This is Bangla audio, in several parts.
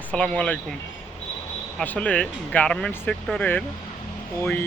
আসসালামু আলাইকুম। আসলে গার্মেন্ট সেক্টরের ওই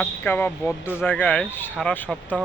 আটকা বা বদ্ধ জায়গায় সারা সপ্তাহ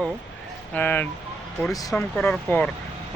পরিশ্রম করার পর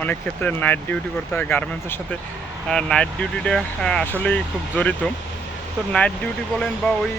অনেক ক্ষেত্রে নাইট ডিউটি করতে হয়। গার্মেন্টসের সাথে নাইট ডিউটিটা আসলেই খুব জড়িত। তো নাইট ডিউটি বলেন বা ওই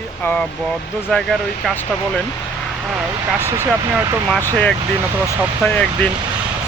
বদ্ধ জায়গার ওই কাজটা বলেন ওই কাজ শেষে আপনি হয়তো মাসে একদিন অথবা সপ্তাহে একদিন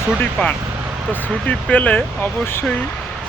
ছুটি পান। তো ছুটি পেলে অবশ্যই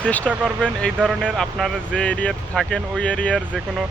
চেষ্টা করবেন এই ধরনের আপনার যে এরিয়াতে থাকেন, ওই এরিয়ার যে কোনো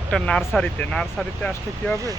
একটা নার্সারিতে। নার্সারিতে আসলে কী হবে?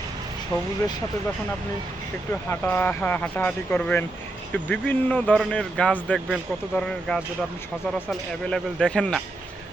সবুজের সাথে যখন আপনি একটু হাঁটা, হাঁটাহাঁটি করবেন, একটু বিভিন্ন ধরনের গাছ দেখবেন। কত ধরনের গাছ যেটা আপনি সচরাচর অ্যাভেলেবেল দেখেন না।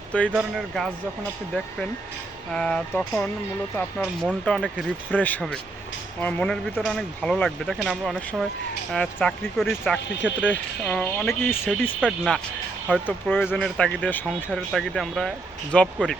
তো এই ধরনের গাছ যখন আপনি দেখবেন তখন মূলত আপনার মনটা অনেক রিফ্রেশ হবে। আমার মনের ভিতরে অনেক ভালো লাগবে। দেখেন আমরা অনেক সময় চাকরি করি, চাকরি ক্ষেত্রে অনেকেই স্যাটিসফাইড না। হয়তো প্রয়োজনের তাগিদে, সংসারের তাগিদে আমরা জব করি।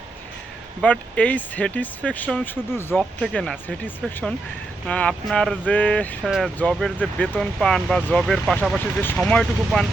বাট এই স্যাটিসফ্যাকশন শুধু জব থেকে না স্যাটিসফ্যাকশন আপনার যে জবের যে বেতন পান বা জবের পাশাপাশি যে সময়টুকু পান,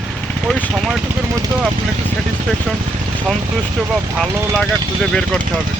ওই সময়টুকুর মধ্যেও আপনার একটু স্যাটিসফ্যাকশন সন্তুষ্ট বা ভালো লাগা খুঁজে বের করতে হবে।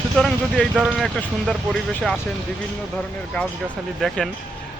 সুতরাং যদি এই ধরনের একটা সুন্দর পরিবেশে আসেন, বিভিন্ন ধরনের গাছগাছালি দেখেন,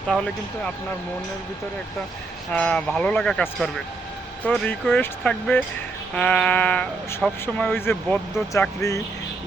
তাহলে কিন্তু আপনার মনের ভিতরে একটা ভালো লাগা কাজ করবে। তো রিকোয়েস্ট থাকবে সব সময় ওই যে বদ্ধ চাকরি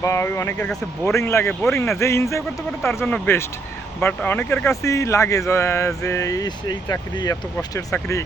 বা ওই অনেকের কাছে বোরিং লাগে বোরিং না, যে এনজয় করতে পারে তার জন্য বেস্ট বাট অনেকের কাছেই লাগে যে এই চাকরি, এত কষ্টের চাকরি।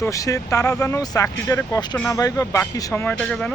তো সে, তারা যেন চাকরিটারে কষ্ট না ভাইবে বাকি সময়টাকে যেন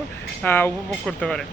উপভোগ করতে পারে।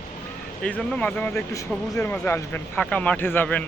এই জন্য মাঝে মাঝে একটু সবুজের মাঝে আসবেন, ফাঁকা মাঠে যাবেন,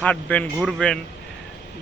হাঁটবেন, ঘুরবেন।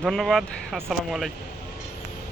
ধন্যবাদ, আসসালামু আলাইকুম।